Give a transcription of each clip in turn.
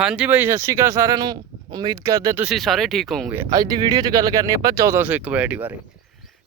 ਹਾਂਜੀ ਬਾਈ ਸਤਿ ਸ਼੍ਰੀ ਅਕਾਲ ਸਾਰਿਆਂ ਨੂੰ। ਉਮੀਦ ਕਰਦੇ ਤੁਸੀਂ ਸਾਰੇ ਠੀਕ ਹੋਵੋਗੇ। ਅੱਜ ਦੀ ਵੀਡੀਓ 'ਚ ਗੱਲ ਕਰਨੀ ਆਪਾਂ 1401 ਵੈਰਾਈਟੀ ਬਾਰੇ।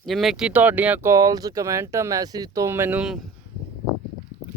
ਜਿਵੇਂ ਕਿ ਤੁਹਾਡੀਆਂ ਕਾਲਸ ਕਮੈਂਟ ਮੈਸੇਜ ਤੋਂ ਮੈਨੂੰ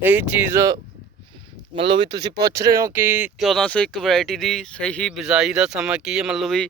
ਇਹ ਚੀਜ਼ ਮਤਲਬ ਵੀ ਤੁਸੀਂ ਪੁੱਛ ਰਹੇ ਹੋ ਕਿ 1401 ਵੈਰਾਈਟੀ ਦੀ ਸਹੀ ਬਿਜਾਈ ਦਾ ਸਮਾਂ ਕੀ ਹੈ? ਮਤਲਬ ਵੀ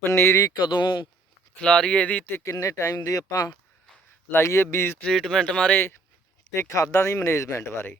ਪਨੀਰੀ ਕਦੋਂ ਖਿਲਾਰੀਏ ਇਹਦੀ ਤੇ ਕਿੰਨੇ ਟਾਈਮ ਦੀ ਆਪਾਂ ਲਾਈਏ ਬੀਜ ਟ੍ਰੀਟਮੈਂਟ ਬਾਰੇ ਤੇ ਖਾਦਾਂ ਦੀ ਮੈਨੇਜਮੈਂਟ ਬਾਰੇ।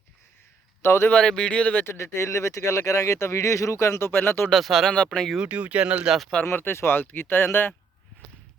ਤਾਂ ਉਹਦੇ ਬਾਰੇ ਵੀਡੀਓ ਦੇ ਵਿੱਚ ਡਿਟੇਲ ਦੇ ਵਿੱਚ ਗੱਲ ਕਰਾਂਗੇ। ਤਾਂ ਵੀਡੀਓ ਸ਼ੁਰੂ ਕਰਨ ਤੋਂ ਪਹਿਲਾਂ ਤੁਹਾਡਾ ਸਾਰਿਆਂ ਦਾ ਆਪਣੇ YouTube ਚੈਨਲ ਜਸ ਫਾਰਮਰ ਤੇ ਸਵਾਗਤ ਕੀਤਾ ਜਾਂਦਾ ਹੈ।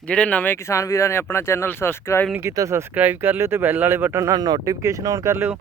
ਜਿਹੜੇ ਨਵੇਂ ਕਿਸਾਨ ਵੀਰਾਂ ਨੇ ਆਪਣਾ ਚੈਨਲ ਸਬਸਕ੍ਰਾਈਬ ਨਹੀਂ ਕੀਤਾ ਸਬਸਕ੍ਰਾਈਬ ਕਰ ਲਿਓ ਤੇ ਬੈਲ ਵਾਲੇ ਬਟਨ ਨਾਲ ਨੋਟੀਫਿਕੇਸ਼ਨ ਔਨ ਕਰ ਲਿਓ।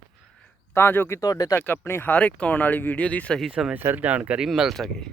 ਤਾਂ ਜੋ ਕਿ ਤੁਹਾਡੇ ਤੱਕ ਆਪਣੀ ਹਰ ਇੱਕ ਆਉਣ ਵਾਲੀ ਵੀਡੀਓ ਦੀ ਸਹੀ ਸਮੇਂ ਸਿਰ ਜਾਣਕਾਰੀ ਮਿਲ ਸਕੇ।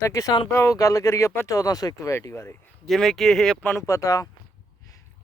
ਤਾਂ ਕਿਸਾਨ ਭਰਾਵੋ, ਗੱਲ ਕਰੀਏ ਆਪਾਂ 1401 ਵੈਰਾਈਟੀ ਬਾਰੇ। ਜਿਵੇਂ ਕਿ ਇਹ ਆਪਾਂ ਨੂੰ ਪਤਾ,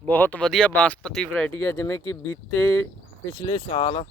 ਬਹੁਤ ਵਧੀਆ ਬਾਸਪਤੀ ਵੈਰਾਈਟੀ ਹੈ। ਜਿਵੇਂ ਕਿ ਬੀਤੇ ਪਿਛਲੇ ਸਾਲ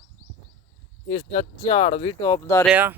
ਇਸ ਦਾ ਝਾੜ ਵੀ ਟੌਪ ਦਾ ਰਿਹਾ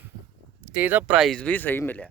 ਤੇ ਇਹਦਾ ਪ੍ਰਾਈਸ ਵੀ ਸਹੀ ਮਿਲਿਆ।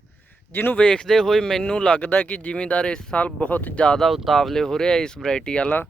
ਜਿਹਨੂੰ ਵੇਖਦੇ ਹੋਏ ਮੈਨੂੰ ਲੱਗਦਾ ਕਿ ਜ਼ਿਮੀਂਦਾਰ ਇਸ ਸਾਲ ਬਹੁਤ ਜ਼ਿਆਦਾ ਉਤਾਵਲੇ ਹੋ ਰਿਹਾ ਇਸ ਵੈਰਾਈਟੀ ਵਾਲਾ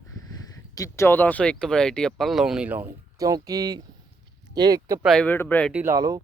ਕਿ 1401 ਵੈਰਾਈਟੀ ਆਪਾਂ ਲਾਉਣੀ ਲਾਉਣੀ। ਕਿਉਂਕਿ ਇਹ ਇੱਕ ਪ੍ਰਾਈਵੇਟ ਵੈਰਾਈਟੀ ਲਾ ਲਓ,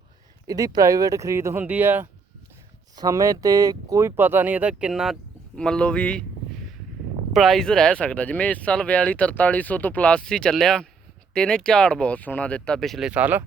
ਇਹਦੀ ਪ੍ਰਾਈਵੇਟ ਖਰੀਦ ਹੁੰਦੀ ਆ, ਸਮੇਂ ਤੇ ਕੋਈ ਪਤਾ ਨਹੀਂ ਇਹਦਾ ਕਿੰਨਾ ਮੰਨ ਲਓ ਵੀ ਪ੍ਰਾਈਸ ਰਹਿ ਸਕਦਾ। ਜਿਵੇਂ ਇਸ ਸਾਲ 42 4300 ਤੋਂ ਪਲੱਸ ਹੀ ਚੱਲਿਆ ਤੇ ਇਹਨੇ ਝਾੜ ਬਹੁਤ ਸੋਹਣਾ ਦਿੱਤਾ ਪਿਛਲੇ ਸਾਲ।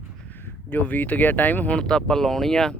ਜੋ ਬੀਤ ਗਿਆ ਟਾਈਮ ਹੁਣ ਤਾਂ ਆਪਾਂ ਲਾਉਣੀ ਆ।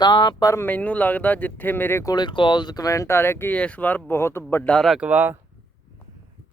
ਤਾਂ ਪਰ ਮੈਨੂੰ ਲੱਗਦਾ ਜਿੱਥੇ ਮੇਰੇ ਕੋਲੇ ਕਾਲਸ ਕਮੈਂਟ ਆ ਰਿਹਾ ਕਿ ਇਸ ਵਾਰ ਬਹੁਤ ਵੱਡਾ ਰਕਬਾ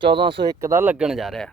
1401 ਦਾ ਲੱਗਣ ਜਾ ਰਿਹਾ।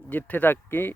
ਜਿੱਥੇ ਤੱਕ ਕਿ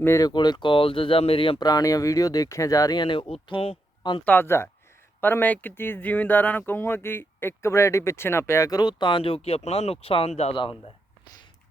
ਮੇਰੇ ਕੋਲੇ ਕਾਲਸ ਜਾਂ ਮੇਰੀਆਂ ਪੁਰਾਣੀਆਂ ਵੀਡੀਓ ਦੇਖੀਆਂ ਜਾ ਰਹੀਆਂ ਨੇ, ਉੱਥੋਂ ਅੰਦਾਜ਼ਾ ਹੈ। ਪਰ ਮੈਂ ਇੱਕ ਚੀਜ਼ ਜ਼ਿਮੀਂਦਾਰਾਂ ਨੂੰ ਕਹੂੰਗਾ ਕਿ ਇੱਕ ਵੈਰਾਈਟੀ ਪਿੱਛੇ ਨਾ ਪਿਆ ਕਰੋ, ਤਾਂ ਜੋ ਕਿ ਆਪਣਾ ਨੁਕਸਾਨ ਜ਼ਿਆਦਾ ਹੁੰਦਾ ਹੈ।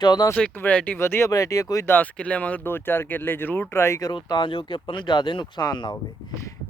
1401 ਵੈਰਾਈਟੀ ਵਧੀਆ ਵੈਰਾਈਟੀ ਹੈ, ਕੋਈ 10 ਕਿੱਲੇ ਮਗਰ 2-4 ਕਿੱਲੇ ਜ਼ਰੂਰ ਟਰਾਈ ਕਰੋ ਤਾਂ ਜੋ ਕਿ ਆਪਾਂ ਨੂੰ ਜ਼ਿਆਦਾ ਨੁਕਸਾਨ ਨਾ ਹੋਵੇ।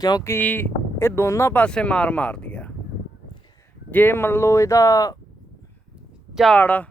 ਕਿਉਂਕਿ ਇਹ ਦੋਨਾਂ ਪਾਸੇ ਮਾਰ ਮਾਰਦੀ ਆ। ਜੇ ਮੰਨ ਲਓ ਇਹਦਾ ਝਾੜ,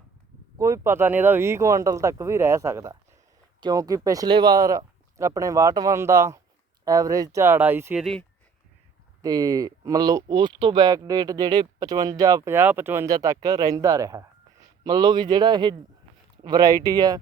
ਕੋਈ ਪਤਾ ਨਹੀਂ ਇਹਦਾ 20 ਕੁਇੰਟਲ ਤੱਕ ਵੀ ਰਹਿ ਸਕਦਾ। ਕਿਉਂਕਿ ਪਿਛਲੇ ਵਾਰ ਆਪਣੇ ਵਾਟਵਨ ਦਾ ਐਵਰੇਜ ਝਾੜ ਆਈ ਸੀ ਇਹਦੀ। ਤੇ ਮੰਨ ਲਓ ਉਸ ਤੋਂ ਬੈਕ ਡੇਟ ਜਿਹੜੇ 55 50 55 ਤੱਕ ਰਹਿੰਦਾ ਰਿਹਾ। ਮੰਨ ਲਓ ਵੀ ਜਿਹੜਾ ਇਹ ਵੈਰਾਈਟੀ ਹੈ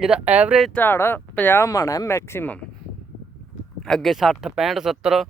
ਇਹਦਾ ਐਵਰੇਜ ਝਾੜ 50 ਮਣ ਹੈ ਮੈਕਸਿਮਮ ਅੱਗੇ 60 65 70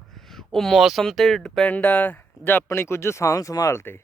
ਉਹ ਮੌਸਮ ਤੇ ਡਿਪੈਂਡ ਹੈ ਜਾਂ ਆਪਣੀ ਕੁਝ ਸਾਂਭ ਸੰਭਾਲ ਤੇ।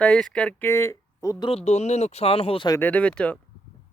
ਤਾਂ ਇਸ ਕਰਕੇ ਉਧਰੋਂ ਦੋਨੇ ਨੁਕਸਾਨ ਹੋ ਸਕਦੇ ਇਹਦੇ ਵਿੱਚ।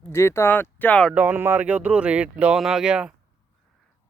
ਜੇ ਤਾਂ ਝਾੜ ਡਾਊਨ ਮਾਰ ਗਿਆ, ਉਧਰੋਂ ਰੇਟ ਡਾਊਨ ਆ ਗਿਆ,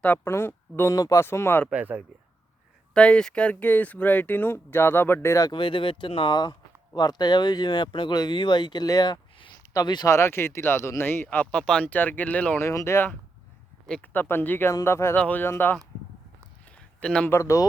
ਤਾਂ ਆਪਾਂ ਨੂੰ ਦੋਨੋਂ ਪਾਸੋਂ ਮਾਰ ਪੈ ਸਕਦੀ ਹੈ ਤਾਂ ਇਸ ਕਰਕੇ ਇਸ ਵੈਰਾਈਟੀ ਨੂੰ ਜ਼ਿਆਦਾ ਵੱਡੇ ਰਕਬੇ ਦੇ ਵਿੱਚ ਨਾ ਵਰਤਿਆ ਜਾਵੇ, ਜਿਵੇਂ ਆਪਣੇ ਕੋਲੇ 20 22 ਕਿੱਲੇ ਆ। ਤਾਂ ਵੀ ਸਾਰਾ ਖੇਤੀ ਲਾ ਦੋ। ਨਹੀਂ, ਆਪਾਂ 5-4 ਕਿੱਲੇ ਲਾਉਣੇ ਹੁੰਦੇ ਆ। ਇੱਕ ਤਾਂ ਪੰਜੀ ਕਰਨ ਦਾ ਫਾਇਦਾ ਹੋ ਜਾਂਦਾ। ਤੇ ਨੰਬਰ 2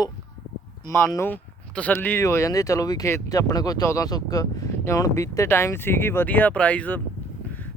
ਮਨ ਨੂੰ ਤਸੱਲੀ ਜਿਹੀ ਹੋ ਜਾਂਦੀ। ਚਲੋ ਵੀ ਖੇਤ 'ਚ ਆਪਣੇ ਕੋਲ 1400 ਕੁ ਜੇ ਹੁਣ ਬੀਤੇ ਟਾਈਮ ਸੀਗੀ ਵਧੀਆ ਪ੍ਰਾਈਸ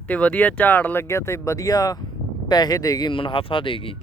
ਤੇ ਵਧੀਆ ਝਾੜ ਲੱਗਿਆ ਤੇ ਵਧੀਆ ਪੈਸੇ ਦੇਗੀ ਮੁਨਾਫਾ ਦੇਗੀ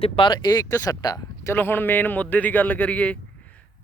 ਤੇ ਪਰ ਇਹ ਇੱਕ ਸੱਟਾ ਚਲੋ ਹੁਣ ਮੇਨ ਮੁੱਦੇ ਦੀ ਗੱਲ ਕਰੀਏ,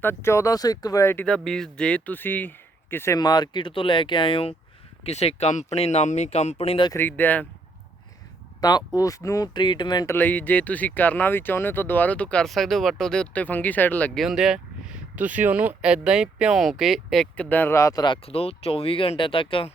ਤਾਂ 1401 ਵੈਰਾਈਟੀ ਦਾ ਬੀਜ ਜੇ ਤੁਸੀਂ ਕਿਸੇ ਮਾਰਕੀਟ ਤੋਂ ਲੈ ਕੇ ਆਏ ਹੋ ਕਿਸੇ ਕੰਪਨੀ, ਨਾਮੀ ਕੰਪਨੀ ਦਾ ਖਰੀਦਿਆ ਤਾਂ ਉਸ ਨੂੰ ਟ੍ਰੀਟਮੈਂਟ ਲਈ ਜੇ ਤੁਸੀਂ ਕਰਨਾ ਵੀ ਚਾਹੁੰਦੇ ਹੋ ਤਾਂ ਦੁਬਾਰਾ ਤੋਂ ਕਰ ਸਕਦੇ ਹੋ ਬਟ ਉਹਦੇ ਉੱਤੇ ਫੰਗੀਸਾਈਡ ਲੱਗੇ ਹੁੰਦੇ ਆ। ਤੁਸੀਂ ਉਹਨੂੰ ਐਦਾਂ ਹੀ ਭਿਉਂ ਕੇ ਇੱਕ ਦਿਨ ਰਾਤ ਰੱਖ ਦਿਓ 24 ਘੰਟੇ ਤੱਕ।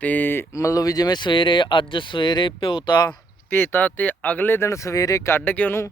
ਤੇ ਮਤਲਬ ਵੀ ਜਿਵੇਂ ਸਵੇਰੇ, ਅੱਜ ਸਵੇਰੇ ਭਿਉਤਾ, ਭੇਤਾ ਤੇ ਅਗਲੇ ਦਿਨ ਸਵੇਰੇ ਕੱਢ ਕੇ ਉਹਨੂੰ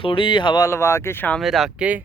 ਥੋੜੀ ਜਿਹੀ ਹਵਾ ਲਵਾ ਕੇ, ਛਾਵੇਂ ਰੱਖ ਕੇ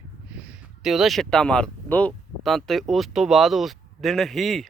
ਤੇ ਉਹਦਾ ਛਿੱਟਾ ਮਾਰ ਦਿਓ। ਤਾਂ ਤੇ ਉਸ ਤੋਂ ਬਾਅਦ ਉਸ ਦਿਨ ਹੀ,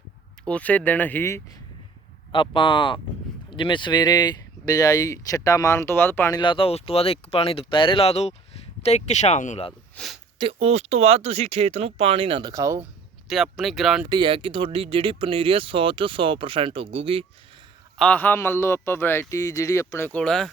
ਉਸੇ ਦਿਨ ਹੀ ਆਪਾਂ ਜਿਵੇਂ ਸਵੇਰੇ ਬਿਜਾਈ ਛਿੱਟਾ ਮਾਰਨ ਤੋਂ ਬਾਅਦ ਪਾਣੀ ਲਾਤਾ, ਉਸ ਤੋਂ ਬਾਅਦ ਇੱਕ ਪਾਣੀ ਦੁਪਹਿਰੇ ਲਾ ਦਿਓ ਤੇ ਇੱਕ ਸ਼ਾਮ ਨੂੰ ਲਾ ਦਿਓ। ਤੇ ਉਸ ਤੋਂ ਬਾਅਦ ਤੁਸੀਂ ਖੇਤ ਨੂੰ ਪਾਣੀ ਨਾ ਦਿਖਾਓ ਤੇ ਆਪਣੀ ਗਾਰੰਟੀ ਹੈ ਕਿ ਤੁਹਾਡੀ ਜਿਹੜੀ ਪਨੀਰੀ ਹੈ 100 ਚੋਂ 100% ਉੱਗੂਗੀ। ਆਹਾ ਮੰਨ ਲਓ ਆਪਾਂ ਵੈਰਾਈਟੀ ਜਿਹੜੀ ਆਪਣੇ ਕੋਲ ਹੈ,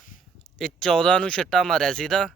ਇਹ 14 ਨੂੰ ਛਿੱਟਾ ਮਾਰਿਆ ਸੀ ਦਾ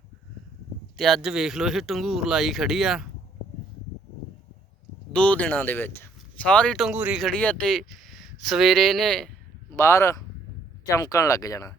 ਤੇ ਅੱਜ ਵੇਖ ਲਓ ਇਹ ਟੰਗੂਰ ਲਾਈ ਖੜੀ ਆ ਦੋ ਦਿਨਾਂ ਦੇ ਵਿੱਚ। ਸਾਰੀ ਟੰਗੂਰੀ ਖੜੀ ਆ ਤੇ ਸਵੇਰੇ ਇਹਨੇ ਬਾਹਰ ਚਮਕਣ ਲੱਗ ਜਾਣਾ।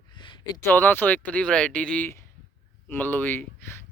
ਇਹ 1401 ਦੀ ਵੈਰਾਈਟੀ ਦੀ ਮਤਲਬ ਵੀ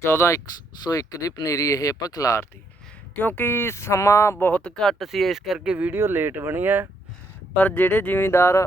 1401 ਦੀ ਪਨੀਰੀ ਇਹ ਆਪਾਂ ਖਿਲਾਰਤੀ। ਕਿਉਂਕਿ ਸਮਾਂ ਬਹੁਤ ਘੱਟ ਸੀ, ਇਸ ਕਰਕੇ ਵੀਡੀਓ ਲੇਟ ਬਣੀ ਹੈ ਪਰ ਜਿਹੜੇ ਜ਼ਿਮੀਂਦਾਰ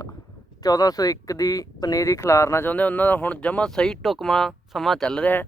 1401 ਦੀ ਪਨੀਰੀ ਖਿਲਾਰਨਾ ਚਾਹੁੰਦੇ ਉਹਨਾਂ ਦਾ ਹੁਣ ਜਮਾ ਸਹੀ ਟੁਕਮਾ ਸਮਾਂ ਚੱਲ ਰਿਹਾ ਹੈ।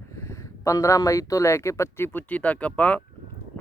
15 ਮਈ ਤੋਂ ਲੈ ਕੇ 25 25 ਤੱਕ ਆਪਾਂ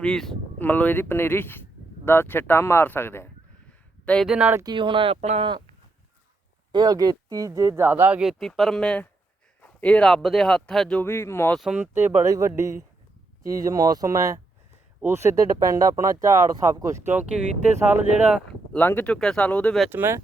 ਵੀ ਮਤਲਬ ਇਹਦੀ ਪਨੀਰੀ ਦਾ ਛਿੱਟਾ ਮਾਰ ਸਕਦੇ ਹਾਂ। ਤਾਂ ਇਹਦੇ ਨਾਲ ਕੀ ਹੋਣਾ ਆਪਣਾ ਇਹ ਅਗੇਤੀ ਜੇ ਜ਼ਿਆਦਾ ਅਗੇਤੀ, ਪਰ ਮੈਂ ਇਹ ਰੱਬ ਦੇ ਹੱਥ ਹੈ, ਜੋ ਵੀ ਮੌਸਮ ਤੇ ਬੜੀ ਵੱਡੀ ਚੀਜ਼ ਮੌਸਮ ਹੈ, ਉਸੇ ਤੇ ਡਿਪੈਂਡ ਆਪਣਾ ਝਾੜ ਸਭ ਕੁਝ ਕਿਉਂਕਿ ਬੀਤੇ ਸਾਲ ਜਿਹੜਾ ਲੰਘ ਚੁੱਕਿਆ ਸਾਲ, ਉਹਦੇ ਵਿੱਚ ਮੈਂ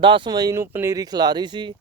10 ਮਈ ਨੂੰ ਪਨੀਰੀ ਖਿਲਾਰੀ ਸੀ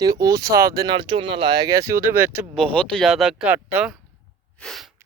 ਤੇ ਉਸ ਹਿਸਾਬ ਦੇ ਨਾਲ ਝੋਨਾ ਲਾਇਆ ਗਿਆ ਸੀ। ਉਹਦੇ ਵਿੱਚ ਬਹੁਤ ਜ਼ਿਆਦਾ ਘੱਟ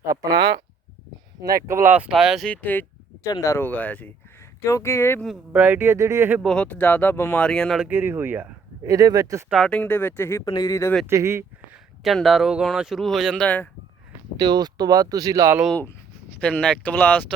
ਆਪਣਾ ਨੈਕ ਬਲਾਸਟ ਆਇਆ ਸੀ ਤੇ ਝੰਡਾ ਰੋਗ ਆਇਆ ਸੀ। ਕਿਉਂਕਿ ਇਹ ਵੈਰਾਈਟੀ ਹੈ ਜਿਹੜੀ ਇਹ ਬਹੁਤ ਜ਼ਿਆਦਾ ਬਿਮਾਰੀਆਂ ਨਾਲ ਘਿਰੀ ਹੋਈ ਆ। ਇਹਦੇ ਵਿੱਚ ਸਟਾਰਟਿੰਗ ਦੇ ਵਿੱਚ ਹੀ, ਪਨੀਰੀ ਦੇ ਵਿੱਚ ਹੀ ਝੰਡਾ ਰੋਗ ਆਉਣਾ ਸ਼ੁਰੂ ਹੋ ਜਾਂਦਾ ਹੈ। ਤੇ ਉਸ ਤੋਂ ਬਾਅਦ ਤੁਸੀਂ ਲਾ ਲਓ ਫਿਰ ਨੈਕ ਬਲਾਸਟ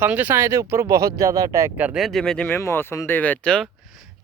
ਫੰਗਸਾਂ ਇਹਦੇ ਉੱਪਰ ਬਹੁਤ ਜ਼ਿਆਦਾ ਅਟੈਕ ਕਰਦੇ ਆ, ਜਿਵੇਂ ਜਿਵੇਂ ਮੌਸਮ ਦੇ ਵਿੱਚ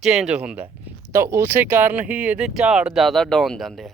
ਚੇਂਜ ਹੁੰਦਾ ਤਾਂ ਉਸੇ ਕਾਰਨ ਹੀ ਇਹਦੇ ਝਾੜ ਜ਼ਿਆਦਾ ਡਾਊਨ ਜਾਂਦੇ ਆ।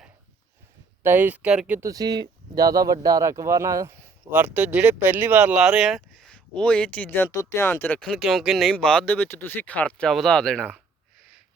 ਤਾਂ ਇਸ ਕਰਕੇ ਤੁਸੀਂ ਜ਼ਿਆਦਾ ਵੱਡਾ ਰਕਬਾ ਨਾ ਵਰਤੋ। ਜਿਹੜੇ ਪਹਿਲੀ ਵਾਰ ਲਾ ਰਹੇ ਆ ਉਹ ਇਹ ਚੀਜ਼ਾਂ ਤੋਂ ਧਿਆਨ 'ਚ ਰੱਖਣ ਕਿਉਂਕਿ ਨਹੀਂ, ਬਾਅਦ ਦੇ ਵਿੱਚ ਤੁਸੀਂ ਖਰਚਾ ਵਧਾ ਦੇਣਾ।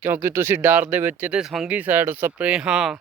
ਕਿਉਂਕਿ ਤੁਸੀਂ ਡਰ ਦੇ ਵਿੱਚ ਤੇ ਫੰਗੀਸਾਈਡ ਸਪਰੇ ਹਾਂ।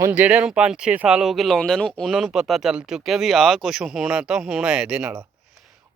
ਹੁਣ ਜਿਹੜਿਆਂ ਨੂੰ 5-6 ਸਾਲ ਹੋ ਗਏ ਲਾਉਂਦਿਆਂ ਨੂੰ, ਉਹਨਾਂ ਨੂੰ ਪਤਾ ਚੱਲ ਚੁੱਕਿਆ ਵੀ ਆਹ ਕੁਝ ਹੋਣਾ ਤਾਂ ਹੋਣਾ ਹੈ ਇਹਦੇ ਨਾਲ।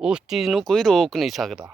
ਉਸ ਚੀਜ਼ ਨੂੰ ਕੋਈ ਰੋਕ ਨਹੀਂ ਸਕਦਾ।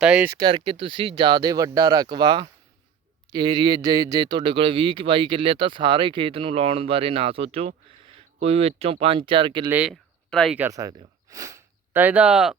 ਤਾਂ ਇਸ ਕਰਕੇ ਤੁਸੀਂ ਜ਼ਿਆਦਾ ਵੱਡਾ ਰਕਬਾ, ਏਰੀਏ ਜੇ ਜੇ ਤੁਹਾਡੇ ਕੋਲ 20 22 ਕਿੱਲੇ ਤਾਂ ਸਾਰੇ ਖੇਤ ਨੂੰ ਲਾਉਣ ਬਾਰੇ ਨਾ ਸੋਚੋ। ਕੋਈ ਵਿੱਚੋਂ 5-4 ਕਿੱਲੇ ਟਰਾਈ ਕਰ ਸਕਦੇ ਹੋ। ਤਾਂ ਇਹਦਾ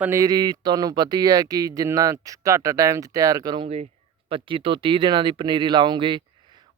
ਪਨੀਰੀ ਤੁਹਾਨੂੰ ਪਤੀ ਹੈ ਕਿ ਜਿੰਨਾ ਘੱਟ ਟਾਈਮ 'ਚ ਤਿਆਰ ਕਰੋਗੇ 25 ਤੋਂ 30 ਦਿਨਾਂ ਦੀ ਪਨੀਰੀ ਲਾਓਗੇ,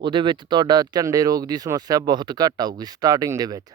ਉਹਦੇ ਵਿੱਚ ਤੁਹਾਡਾ ਝੰਡੇ ਰੋਗ ਦੀ ਸਮੱਸਿਆ ਬਹੁਤ ਘੱਟ ਆਊਗੀ ਸਟਾਰਟਿੰਗ ਦੇ ਵਿੱਚ।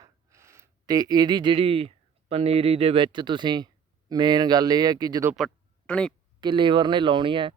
ਤੇ ਇਹਦੀ ਜਿਹੜੀ ਪਨੀਰੀ ਦੇ ਵਿੱਚ ਤੁਸੀਂ ਮੇਨ ਗੱਲ ਇਹ ਹੈ ਕਿ ਜਦੋਂ ਪੱਟਣੀ ਕਿ ਲੇਬਰ ਨੇ ਲਾਉਣੀ ਹੈ,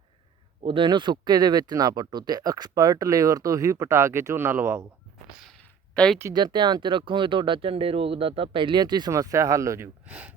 ਉਦੋਂ ਇਹਨੂੰ ਸੁੱਕੇ ਦੇ ਵਿੱਚ ਨਾ ਪੱਟੋ ਤੇ ਐਕਸਪਰਟ ਲੇਬਰ ਤੋਂ ਹੀ ਪਟਾ ਕੇ ਝੋਨਾ ਲਵਾਓ। ਤਾਂ ਇਹ ਚੀਜ਼ਾਂ ਧਿਆਨ 'ਚ ਰੱਖੋਗੇ, ਤੁਹਾਡਾ ਝੰਡੇ ਰੋਗ ਦਾ ਤਾਂ ਪਹਿਲੀਆਂ 'ਚ ਹੀ ਸਮੱਸਿਆ ਹੱਲ ਹੋ ਜੂ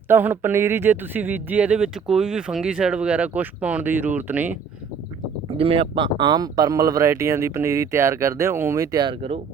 ਤਾਂ ਹੁਣ ਪਨੀਰੀ ਜੇ ਤੁਸੀਂ ਬੀਜੀ, ਇਹਦੇ ਵਿੱਚ ਕੋਈ ਵੀ ਫੰਗੀਸਾਈਡ ਵਗੈਰਾ ਕੁਝ ਪਾਉਣ ਦੀ ਜ਼ਰੂਰਤ ਨਹੀਂ। ਜਿਵੇਂ ਆਪਾਂ ਆਮ ਪਰਮਲ ਵੈਰਾਈਟੀਆਂ ਦੀ ਪਨੀਰੀ ਤਿਆਰ ਕਰਦੇ ਹਾਂ, ਉਵੇਂ ਹੀ ਤਿਆਰ ਕਰੋ।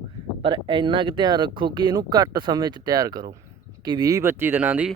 ਪਰ ਇੰਨਾ ਕੁ ਧਿਆਨ ਰੱਖੋ ਕਿ ਇਹਨੂੰ ਘੱਟ ਸਮੇਂ 'ਚ ਤਿਆਰ ਕਰੋ, ਕਿ 20 25 ਦਿਨਾਂ ਦੀ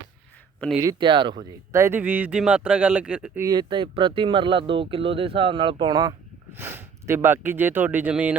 ਪਨੀਰੀ ਤਿਆਰ ਹੋ ਜੇ। ਤਾਂ ਇਹਦੀ ਬੀਜ ਦੀ ਮਾਤਰਾ ਗੱਲ ਕਰੀਏ ਤਾਂ ਇਹ ਪ੍ਰਤੀ ਮਰਲਾ 2 ਕਿਲੋ ਦੇ ਹਿਸਾਬ ਨਾਲ ਪਾਉਣਾ। ਤੇ ਬਾਕੀ ਜੇ ਤੁਹਾਡੀ ਜ਼ਮੀਨ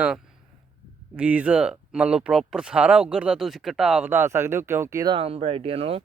ਬੀਜ ਮੰਨ ਲਓ ਪ੍ਰੋਪਰ ਸਾਰਾ ਉਗਰਦਾ ਤੁਸੀਂ ਘਟਾ ਵਧਾ ਸਕਦੇ ਹੋ, ਕਿਉਂਕਿ ਇਹਦਾ ਆਮ ਵੈਰਾਈਟੀਆਂ ਨਾਲੋਂ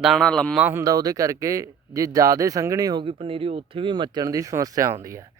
ਦਾਣਾ ਲੰਮਾ ਹੁੰਦਾ ਉਹਦੇ ਕਰਕੇ ਜੇ ਜ਼ਿਆਦਾ ਸੰਘਣੀ ਹੋ ਗਈ ਪਨੀਰੀ, ਉੱਥੇ ਵੀ ਮੱਚਣ ਦੀ ਸਮੱਸਿਆ ਆਉਂਦੀ ਹੈ।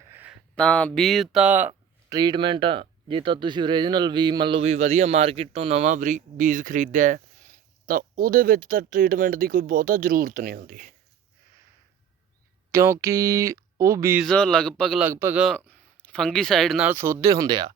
ਤਾਂ ਬੀਜ ਤਾਂ ਟ੍ਰੀਟਮੈਂਟ ਜੇ ਤਾਂ ਤੁਸੀਂ ਓਰੀਜਨਲ ਵੀ ਮੰਨ ਲਓ ਵੀ ਵਧੀਆ ਮਾਰਕੀਟ ਤੋਂ ਨਵਾਂ ਬਰੀ- ਬੀਜ ਖਰੀਦਿਆ ਤਾਂ ਉਹਦੇ ਵਿੱਚ ਤਾਂ ਟ੍ਰੀਟਮੈਂਟ ਦੀ ਕੋਈ ਬਹੁਤਾ ਜ਼ਰੂਰਤ ਨਹੀਂ ਹੁੰਦੀ। ਕਿਉਂਕਿ ਉਹ ਬੀਜ ਲਗਭਗ ਲਗਭਗ ਫੰਗੀਸਾਈਡ ਨਾਲ ਸੋਧੇ ਹੁੰਦੇ ਆ।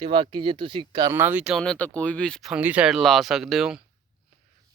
ਤੇ ਬਾਕੀ ਜੇ ਤੁਸੀਂ ਕਰਨਾ ਵੀ ਚਾਹੁੰਦੇ ਹੋ ਤਾਂ ਕੋਈ ਵੀ ਫੰਗੀਸਾਈਡ ਲਾ ਸਕਦੇ ਹੋ।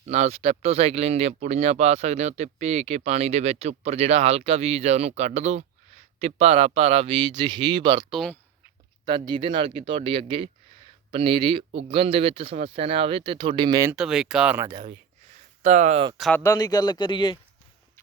ਨਾਲ ਸਟੈਪਟੋਸਾਈਕਲਿਨ ਦੀਆਂ ਪੁੜੀਆਂ ਪਾ ਸਕਦੇ ਹੋ ਤੇ ਭੇ ਕੇ ਪਾਣੀ ਦੇ ਵਿੱਚ ਉੱਪਰ ਜਿਹੜਾ ਹਲਕਾ ਬੀਜ ਹੈ ਉਹਨੂੰ ਕੱਢ ਦਿਓ ਤੇ ਭਾਰਾ ਭਾਰਾ ਬੀਜ ਹੀ ਵਰਤੋ ਤਾਂ ਜਿਹਦੇ ਨਾਲ ਕਿ ਤੁਹਾਡੀ ਅੱਗੇ ਪਨੀਰੀ ਉਗਣ ਦੇ ਵਿੱਚ ਸਮੱਸਿਆ ਨਾ ਆਵੇ ਤੇ ਤੁਹਾਡੀ ਮਿਹਨਤ ਬੇਕਾਰ ਨਾ ਜਾਵੇ। ਤਾਂ ਖਾਦਾਂ ਦੀ ਗੱਲ ਕਰੀਏ,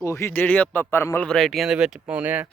ਉਹੀ ਜਿਹੜੀ ਆਪਾਂ ਪਰਮਲ ਵੈਰਾਈਟੀਆਂ ਦੇ ਵਿੱਚ ਪਾਉਂਦੇ ਆ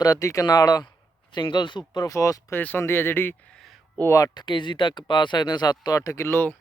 ਪ੍ਰਤੀ ਕਨਾਲ ਸਿੰਗਲ ਸੁਪਰ ਫਾਸਫੇਸ ਹੁੰਦੀ ਹੈ ਜਿਹੜੀ ਉਹ 8 ਕੇਜੀ ਤੱਕ ਪਾ ਸਕਦੇ ਹਾਂ 7 ਤੋਂ 8 ਕਿਲੋ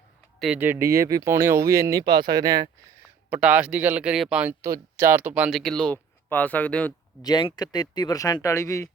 ਤੇ ਜੇ ਡੀਏਪੀ ਪਾਉਣੀ ਉਹ ਵੀ ਇੰਨੀ ਪਾ ਸਕਦੇ ਆ ਪੋਟਾਸ਼ ਦੀ ਗੱਲ ਕਰੀਏ 5 ਤੋਂ 4 ਤੋਂ 5 ਕਿਲੋ ਪਾ ਸਕਦੇ ਹੋ। ਜ਼ਿੰਕ 33% ਵਾਲੀ ਵੀ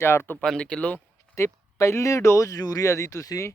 4 ਤੋਂ 5 ਕਿਲੋ। ਤੇ ਪਹਿਲੀ ਡੋਜ਼ ਯੂਰੀਆ ਦੀ ਤੁਸੀਂ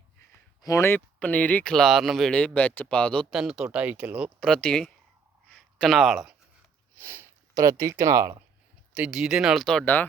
ਹੁਣੇ ਪਨੀਰੀ ਖਿਲਾਰਨ ਵੇਲੇ ਵਿੱਚ ਪਾ ਦਿਓ 3 ਤੋਂ 2.5 ਕਿਲੋ ਪ੍ਰਤੀ ਕਨਾਲ। ਪ੍ਰਤੀ ਕਨਾਲ। ਤੇ ਜਿਹਦੇ ਨਾਲ ਤੁਹਾਡਾ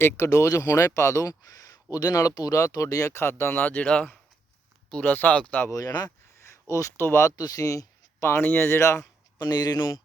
ਇੱਕ ਡੋਜ਼ ਹੁਣੇ ਪਾ ਦਿਓ। ਉਹਦੇ ਨਾਲ ਪੂਰਾ ਤੁਹਾਡੀਆਂ ਖਾਦਾਂ ਦਾ ਜਿਹੜਾ ਪੂਰਾ ਹਿਸਾਬ ਕਿਤਾਬ ਹੋ ਜਾਣਾ। ਉਸ ਤੋਂ ਬਾਅਦ ਤੁਸੀਂ ਪਾਣੀ ਹੈ ਜਿਹੜਾ ਪਨੀਰੀ ਨੂੰ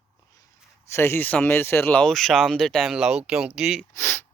ਸਹੀ ਸਮੇਂ ਸਿਰ ਲਾਓ, ਸ਼ਾਮ ਦੇ ਟਾਈਮ ਲਾਓ, ਕਿਉਂਕਿ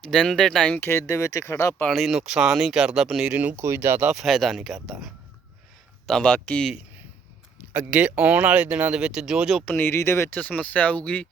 ਦਿਨ ਦੇ ਟਾਈਮ ਖੇਤ ਦੇ ਵਿੱਚ ਖੜਾ ਪਾਣੀ ਨੁਕਸਾਨ ਹੀ ਕਰਦਾ, ਪਨੀਰੀ ਨੂੰ ਕੋਈ ਜ਼ਿਆਦਾ ਫਾਇਦਾ ਨਹੀਂ ਕਰਦਾ। ਤਾਂ ਬਾਕੀ ਅੱਗੇ ਆਉਣ ਵਾਲੇ ਦਿਨਾਂ ਦੇ ਵਿੱਚ ਜੋ ਜੋ ਪਨੀਰੀ ਦੇ ਵਿੱਚ ਸਮੱਸਿਆ ਆਊਗੀ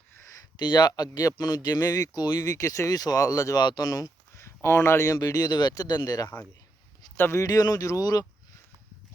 ਤੇ ਜਾਂ ਅੱਗੇ ਆਪਾਂ ਨੂੰ ਜਿਵੇਂ ਵੀ ਕੋਈ ਵੀ ਕਿਸੇ ਵੀ ਸਵਾਲ ਦਾ ਜਵਾਬ ਤੁਹਾਨੂੰ ਆਉਣ ਵਾਲੀਆਂ ਵੀਡੀਓ ਦੇ ਵਿੱਚ ਦਿੰਦੇ ਰਹਾਂਗੇ। ਤਾਂ ਵੀਡੀਓ ਨੂੰ ਜ਼ਰੂਰ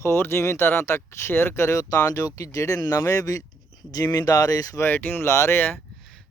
ਹੋਰ ਜ਼ਿਮੀਂਦਾਰਾਂ ਤੱਕ ਸ਼ੇਅਰ ਕਰਿਓ ਤਾਂ ਜੋ ਕਿ ਜਿਹੜੇ ਨਵੇਂ ਵੀ ਜ਼ਿਮੀਂਦਾਰ ਇਸ ਵੈਰਾਈਟੀ ਨੂੰ ਲਾ ਰਹੇ ਆ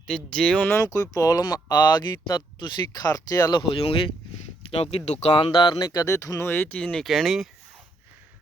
ਤੇ ਜੇ ਉਹਨਾਂ ਨੂੰ ਕੋਈ ਪ੍ਰੋਬਲਮ ਆ ਗਈ ਤਾਂ ਤੁਸੀਂ ਖਰਚੇ ਹੱਲ ਹੋ ਜਾਓਗੇ। ਕਿਉਂਕਿ ਦੁਕਾਨਦਾਰ ਨੇ ਕਦੇ ਤੁਹਾਨੂੰ ਇਹ ਚੀਜ਼ ਨਹੀਂ ਕਹਿਣੀ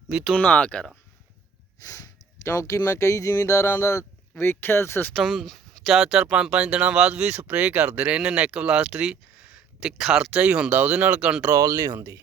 ਵੀ ਤੂੰ ਨਾ ਕਰ। ਕਿਉਂਕਿ ਮੈਂ ਕਈ ਜ਼ਿਮੀਂਦਾਰਾਂ ਦਾ ਵੇਖਿਆ ਸਿਸਟਮ ਚਾਰ ਚਾਰ ਪੰਜ ਪੰਜ ਦਿਨਾਂ ਬਾਅਦ ਵੀ ਸਪਰੇਅ ਕਰਦੇ ਰਹੇ ਨੇ ਨੈਕ ਬਲਾਸਟ ਦੀ ਤੇ ਖਰਚਾ ਹੀ ਹੁੰਦਾ, ਉਹਦੇ ਨਾਲ ਕੰਟਰੋਲ ਨਹੀਂ ਹੁੰਦੀ।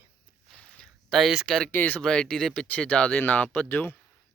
ਤਾਂ ਇਸ ਕਰਕੇ ਇਸ ਵੈਰਾਈਟੀ ਦੇ ਪਿੱਛੇ ਜ਼ਿਆਦਾ ਨਾ ਭੱਜੋ,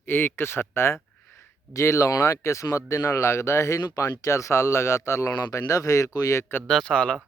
ਇਹ ਇੱਕ ਸੱਟਾ ਹੈ। ਜੇ ਲਾਉਣਾ ਕਿਸਮਤ ਦੇ ਨਾਲ ਲੱਗਦਾ, ਇਹਨੂੰ 5-4 ਸਾਲ ਲਗਾਤਾਰ ਲਾਉਣਾ ਪੈਂਦਾ, ਫੇਰ ਕੋਈ ਇੱਕ ਅੱਧਾ ਸਾਲ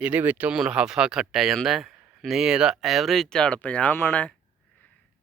ਇਹਦੇ ਵਿੱਚੋਂ ਮੁਨਾਫਾ ਖੱਟਿਆ ਜਾਂਦਾ ਨਹੀਂ, ਇਹਦਾ ਐਵਰੇਜ ਝਾੜ 50 ਮਣ ਹੈ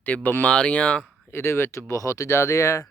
ਤੇ ਬਿਮਾਰੀਆਂ ਇਹਦੇ ਵਿੱਚ ਬਹੁਤ ਜ਼ਿਆਦਾ ਹੈ।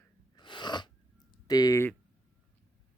ਤੇ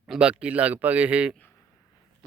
ਬਾਕੀ ਲਗਭਗ ਇਹ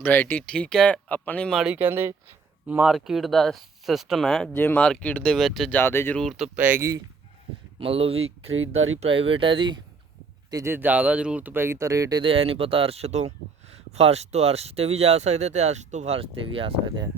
ਵੈਰਾਈਟੀ ਠੀਕ ਹੈ। ਆਪਾਂ ਨਹੀਂ ਮਾੜੀ ਕਹਿੰਦੇ ਮਾਰਕੀਟ ਦਾ ਸਿਸਟਮ ਹੈ। ਜੇ ਮਾਰਕੀਟ ਦੇ ਵਿੱਚ ਜ਼ਿਆਦਾ ਜ਼ਰੂਰਤ ਪੈ ਗਈ ਮਤਲਬ ਵੀ ਖਰੀਦਦਾਰੀ ਪ੍ਰਾਈਵੇਟ ਹੈ ਦੀ ਤੇ ਜੇ ਜ਼ਿਆਦਾ ਜ਼ਰੂਰਤ ਪੈ ਗਈ ਤਾਂ ਰੇਟ ਇਹਦੇ, ਐ ਨਹੀਂ ਪਤਾ ਅਰਸ਼ ਤੋਂ, ਫਰਸ਼ ਤੋਂ ਅਰਸ਼ ਤੇ ਵੀ ਜਾ ਸਕਦੇ ਤੇ ਅਰਸ਼ ਤੋਂ ਫਰਸ਼ ਤੇ ਵੀ ਆ ਸਕਦੇ ਆ।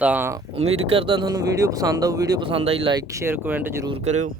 ਤਾਂ ਉਮੀਦ ਕਰਦਾ ਤੁਹਾਨੂੰ ਵੀਡੀਓ ਪਸੰਦ ਆਊ। ਵੀਡੀਓ ਪਸੰਦ ਆਈ ਲਾਈਕ ਸ਼ੇਅਰ ਕਮੈਂਟ ਜ਼ਰੂਰ ਕਰਿਓ।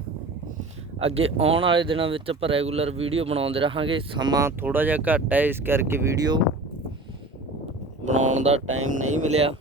ਅੱਗੇ ਆਉਣ ਵਾਲੇ ਦਿਨਾਂ ਵਿੱਚ ਆਪਾਂ ਰੈਗੂਲਰ ਵੀਡੀਓ ਬਣਾਉਂਦੇ ਰਹਾਂਗੇ। ਸਮਾਂ ਥੋੜਾ ਜਿਹਾ ਘੱਟ ਹੈ, ਇਸ ਕਰਕੇ ਵੀਡੀਓ ਬਣਾਉਣ ਦਾ ਟਾਈਮ ਨਹੀਂ ਮਿਲਿਆ,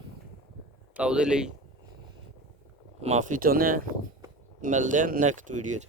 ਤਾਂ ਉਹਦੇ ਲਈ ਮਾਫੀ ਚਾਹੁੰਦੇ ਆ ਮਿਲਦੇ ਆ ਨੈਕਸਟ ਵੀਡੀਓ 'ਚ।